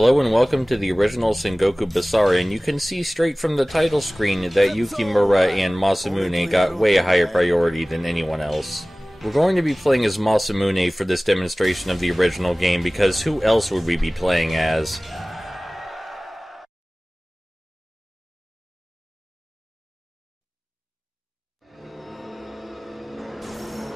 Hello and welcome to the original Sengoku Basara, and you can see straight from the title screen that Yukimura and Masamune got way higher priority than anyone else. We're going to be playing as Masamune for this demonstration of the original game because who else would we be playing as?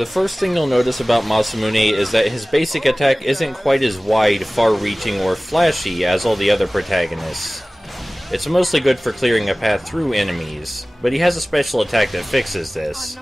The first thing you'll notice about Masamune is that his basic attack isn't quite as wide, far-reaching, or flashy as all the other protagonists. It's mostly good for clearing a path through enemies, but he has a special attack that fixes this.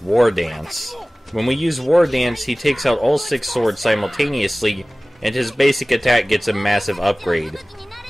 War Dance. When we use War Dance, he takes out all six swords simultaneously, and his basic attack gets a massive upgrade,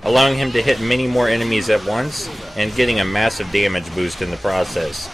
allowing him to hit many more enemies at once, and getting a massive damage boost in the process.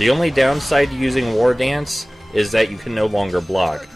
The only downside to using War Dance is that you can no longer block,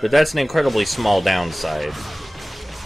but that's an incredibly small downside.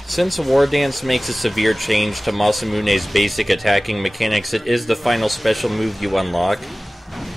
Since War Dance makes a severe change to Masamune's basic attacking mechanics, it is the final special move you unlock.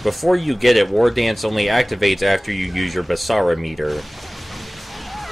Before you get it, War Dance only activates after you use your Basara meter.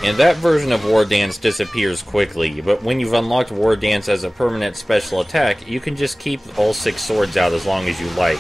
And that version of War Dance disappears quickly, but when you've unlocked War Dance as a permanent special attack, you can just keep all six swords out as long as you like.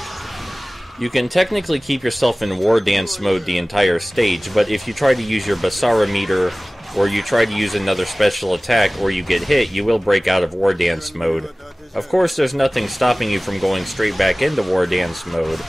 You can technically keep yourself in War Dance mode the entire stage, but if you try to use your Basara meter or you try to use another special attack or you get hit, you will break out of War Dance mode. Of course, there's nothing stopping you from going straight back into War Dance mode.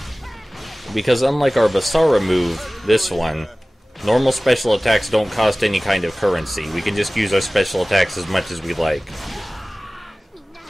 Because unlike our Basara move, this one, normal special attacks don't cost any kind of currency. We can just use our special attacks as much as we like.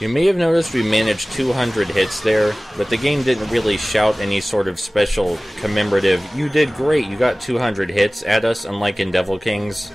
You may have noticed we managed 200 hits there, but the game didn't really shout any sort of special commemorative, you did great, you got 200 hits at us, unlike in Devil Kings.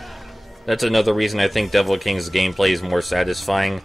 That's another reason I think Devil King's gameplay is more satisfying.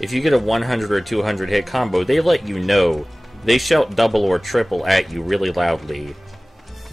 If you get a 100 or 200 hit combo, they let you know. They shout double or triple at you really loudly.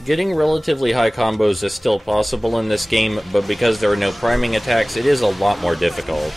Getting relatively high combos is still possible in this game, but because there are no priming attacks, it is a lot more difficult.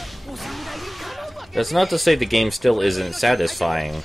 That's not to say the game still isn't satisfying.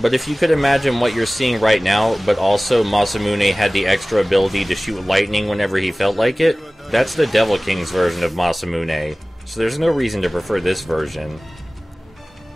But if you could imagine what you're seeing right now, but also Masamune had the extra ability to shoot lightning whenever he felt like it, that's the Devil King's version of Masamune, so there's no reason to prefer this version.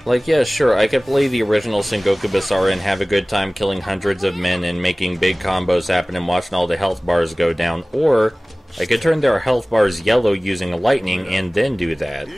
Like, yeah, sure, I could play the original Sengoku Basara and have a good time killing hundreds of men and making big combos happen and watching all the health bars go down, or I could turn their health bars yellow using lightning and then do that.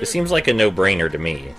It seems like a no-brainer to me.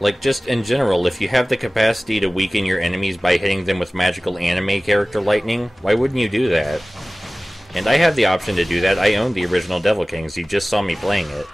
Like, just in general, if you have the capacity to weaken your enemies by hitting them with magical anime character lightning, why wouldn't you do that? And I have the option to do that. I own the original Devil Kings. You just saw me playing it.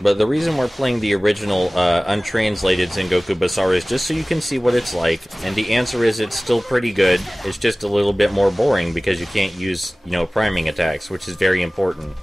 But the reason we're playing the original uh, untranslated Sengoku Basara is just so you can see what it's like. And the answer is it's still pretty good. It's just a little bit more boring because you can't use, you know, priming attacks, which is very important.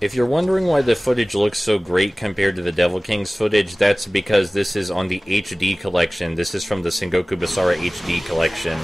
If you're wondering why the footage looks so great compared to the Devil Kings footage, that's because this is on the HD collection. This is from the Sengoku Basara HD collection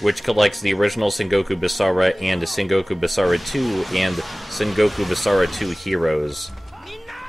which collects the original Sengoku Basara and Sengoku Basara 2 and Sengoku Basara 2 Heroes.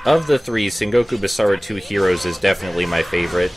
Of the three, Sengoku Basara 2 Heroes is definitely my favorite.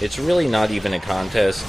It's really not even a contest.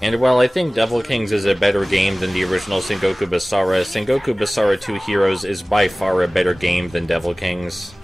And while I think Devil Kings is a better game than the original Sengoku Basara, Sengoku Basara 2 Heroes is by far a better game than Devil Kings.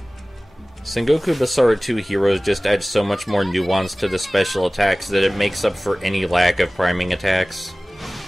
Sengoku Basara 2 Heroes just adds so much more nuance to the special attacks that it makes up for any lack of priming attacks.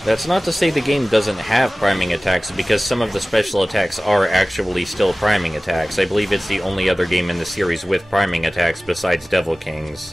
That's not to say the game doesn't have priming attacks, because some of the special attacks are actually still priming attacks. I believe it's the only other game in the series with priming attacks besides Devil Kings.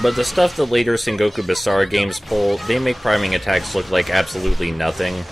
But the stuff the later Sengoku Basara games pull, they make priming attacks look like absolutely nothing.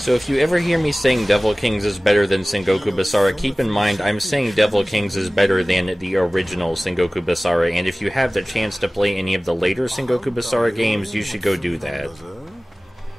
So if you ever hear me saying Devil Kings is better than Sengoku Basara, keep in mind I'm saying Devil Kings is better than the original Sengoku Basara, and if you have the chance to play any of the later Sengoku Basara games, you should go do that.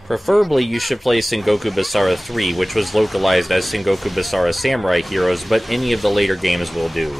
Preferably, you should play Sengoku Basara 3, which was localized as Sengoku Basara Samurai Heroes, but any of the later games will do.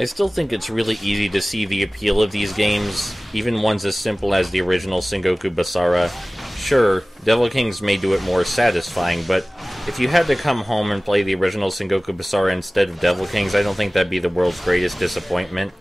I still think it's really easy to see the appeal of these games, even ones as simple as the original Sengoku Basara, Sure, Devil Kings may do it more satisfying, but if you had to come home and play the original Sengoku Basara instead of Devil Kings, I don't think that'd be the world's greatest disappointment.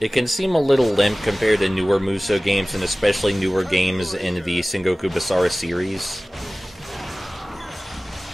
It can seem a little limp compared to newer Musou games and especially newer games in the Sengoku Basara series.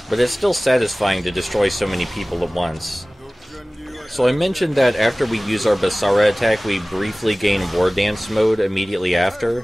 But it's still satisfying to destroy so many people at once. So I mentioned that after we use our Basara attack, we briefly gain War Dance mode immediately after.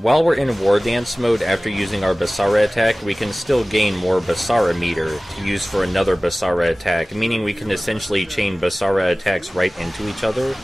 While we're in War Dance mode after using our Basara attack, we can still gain more Basara meter to use for another Basara attack, meaning we can essentially chain Basara attacks right into each other.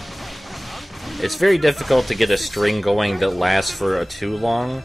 It's very difficult to get a string going that lasts for too long,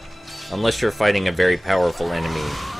unless you're fighting a very powerful enemy.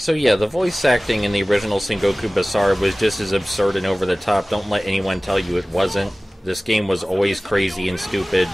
So yeah, the voice acting in the original Sengoku Basara was just as absurd and over the top. Don't let anyone tell you it wasn't. This game was always crazy and stupid.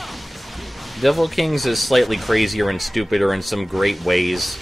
Devil Kings is slightly crazier and stupider in some great ways.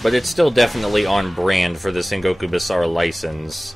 But it's still definitely on brand for the Sengoku Basara license.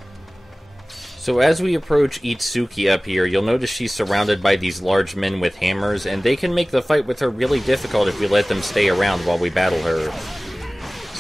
So as we approach Itsuki up here, you'll notice she's surrounded by these large men with hammers, and they can make the fight with her really difficult if we let them stay around while we battle her.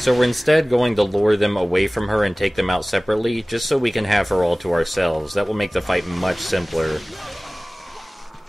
So we're instead going to lure them away from her and take them out separately, just so we can have her all to ourselves. That will make the fight much simpler.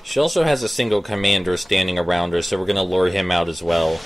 She also has a single commander standing around her, so we're going to lure him out as well.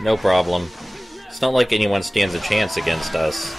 No problem. It's not like anyone stands a chance against us.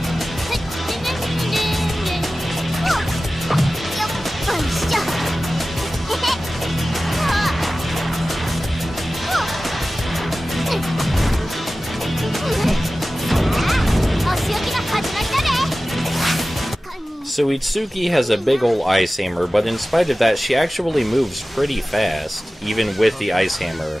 So Itsuki has a big ol' ice hammer, but in spite of that, she actually moves pretty fast, even with the ice hammer.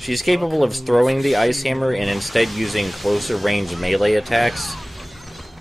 She's capable of throwing the ice hammer and instead using closer range melee attacks,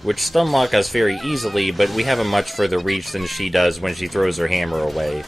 which stun lock us very easily, but we have a much further reach than she does when she throws her hammer away.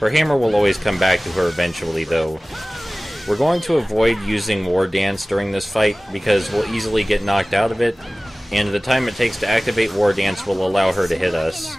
Her hammer will always come back to her eventually, though. We're going to avoid using War Dance during this fight, because we'll easily get knocked out of it, and the time it takes to activate War Dance will allow her to hit us.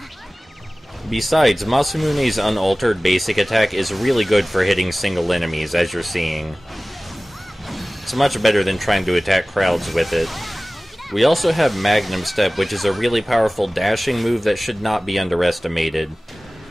Besides, Masamune's unaltered basic attack is really good for hitting single enemies, as you're seeing. It's much better than trying to attack crowds with it. We also have Magnum Step, which is a really powerful dashing move that should not be underestimated.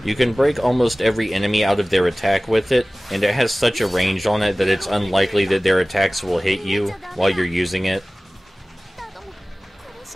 You can break almost every enemy out of their attack with it, and it has such a range on it that it's unlikely that their attacks will hit you while you're using it.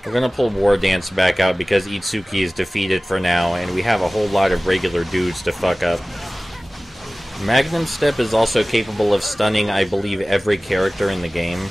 We're gonna pull War Dance back out because Itsuki is defeated for now, and we have a whole lot of regular dudes to fuck up. Magnum Step is also capable of stunning, I believe, every character in the game.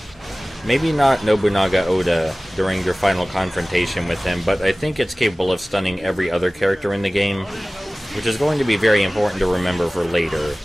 Maybe not Nobunaga Oda during your final confrontation with him, but I think it's capable of stunning every other character in the game, which is going to be very important to remember for later.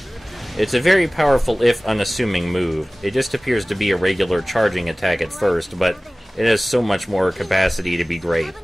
It's a very powerful if unassuming move. It just appears to be a regular charging attack at first, but it has so much more capacity to be great.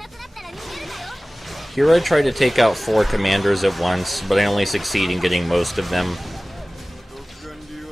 Here I try to take out four commanders at once, but I only succeed in getting most of them.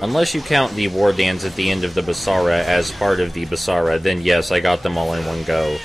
Unless you count the War Dance at the end of the Basara as part of the Basara, then yes, I got them all in one go.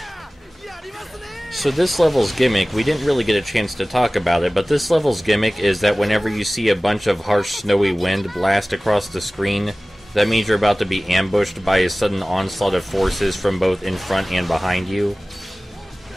So this level's gimmick, we didn't really get a chance to talk about it, but this level's gimmick is that whenever you see a bunch of harsh snowy wind blast across the screen, that means you're about to be ambushed by a sudden onslaught of forces from both in front and behind you.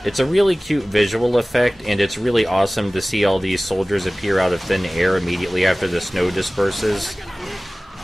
It's a really cute visual effect, and it's really awesome to see all these soldiers appear out of thin air immediately after the snow disperses.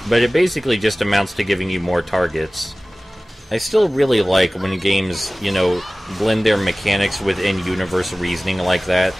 But it basically just amounts to giving you more targets. I still really like when games, you know, blend their mechanics with in-universe reasoning like that.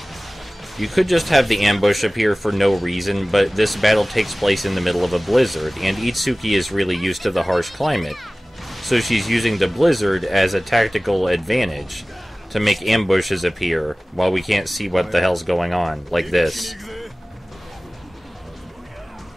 You could just have the ambush appear for no reason, but this battle takes place in the middle of a blizzard, and Itsuki is really used to the harsh climate. So she's using the blizzard as a tactical advantage to make ambushes appear while we can't see what the hell's going on, like this.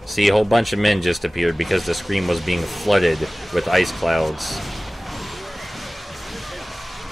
See, a whole bunch of men just appeared because the screen was being flooded with ice clouds.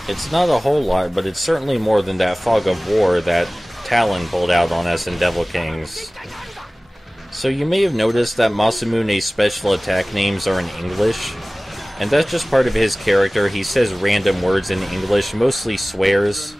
It's not a whole lot, but it's certainly more than that fog of war that Talon pulled out on us in Devil Kings. So you may have noticed that Masamune's special attack names are in English. And that's just part of his character. He says random words in English, mostly swears.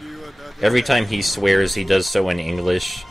Every time he swears, he does so in English.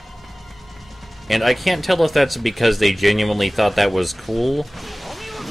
And I can't tell if that's because they genuinely thought that was cool,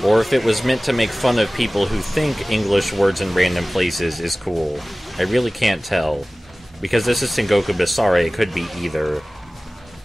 or if it was meant to make fun of people who think English words in random places is cool. I really can't tell. Because this is Sengoku Basara, it could be either.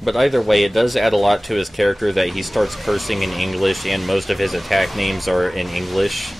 But either way, it does add a lot to his character that he starts cursing in English and most of his attack names are in English.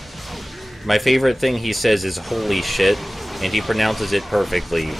My favorite thing he says is holy shit, and he pronounces it perfectly.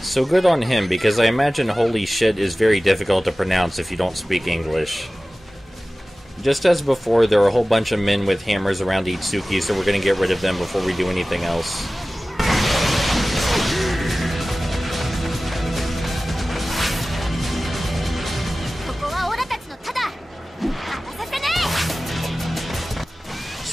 So good on him, because I imagine holy shit is very difficult to pronounce if you don't speak English. Just as before, there are a whole bunch of men with hammers around Itsuki, so we're gonna get rid of them before we do anything else.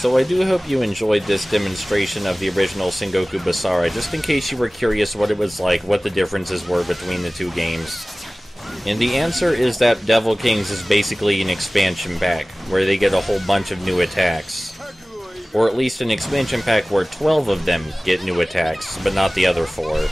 So I do hope you enjoyed this demonstration of the original Sengoku Basara, just in case you were curious what it was like, what the differences were between the two games. And the answer is that Devil Kings is basically an expansion pack, where they get a whole bunch of new attacks. Or at least an expansion pack where 12 of them get new attacks, but not the other 4.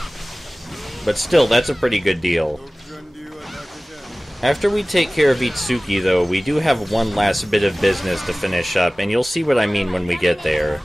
But still, that's a pretty good deal. After we take care of Itsuki, though, we do have one last bit of business to finish up, and you'll see what I mean when we get there.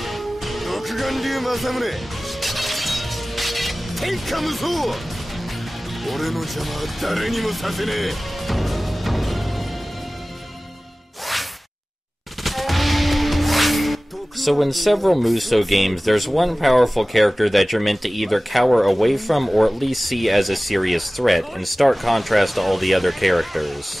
So in several Musou games, there's one powerful character that you're meant to either cower away from or at least see as a serious threat, in stark contrast to all the other characters.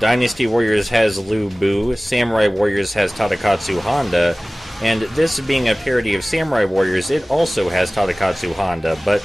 Dynasty Warriors has Lu Bu, Samurai Warriors has Tadakatsu Honda, and this being a parody of Samurai Warriors, it also has Tadakatsu Honda, but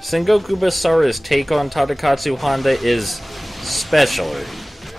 Sengoku Basara's take on Tadakatsu Honda is special.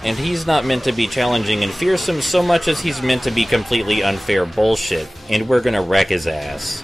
And he's not meant to be challenging and fearsome so much as he's meant to be completely unfair bullshit, and we're gonna wreck his ass.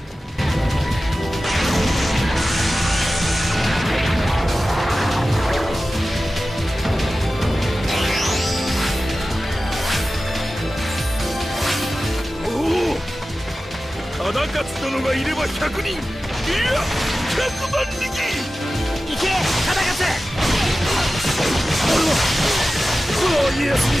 家康に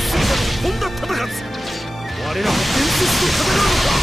本田忠勝我ら伝説と戦うのか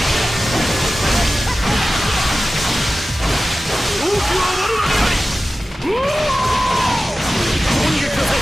は我らお逃げください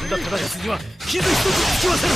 本田忠勝には傷一つつきませた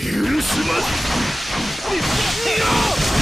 許す。まじ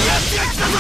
やつが来たぞ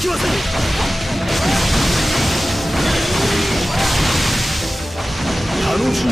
きませんし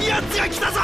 らやつたぞ。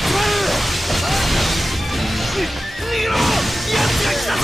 逃んだ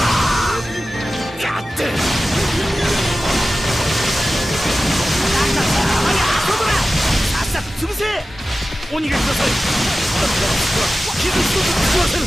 と潰せお逃げください傷一つつきませ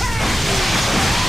ん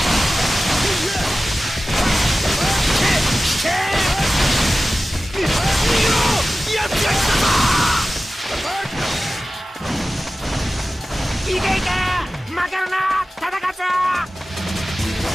負けるな忠勝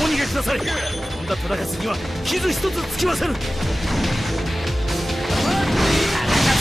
お逃げください。本田忠勝には傷一つつきませぬ忠勝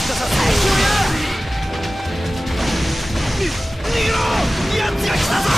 こそ最強や逃げろ奴が来たぞ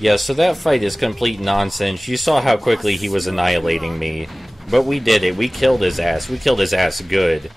Yeah, so that fight is complete nonsense. You saw how quickly he was annihilating me. But we did it. We killed his ass. We killed his ass good.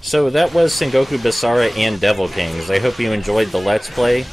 So that was Sengoku Basara and Devil Kings. I hope you enjoyed the Let's Play.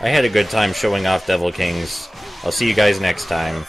I had a good time showing off Devil Kings. I'll see you guys next time.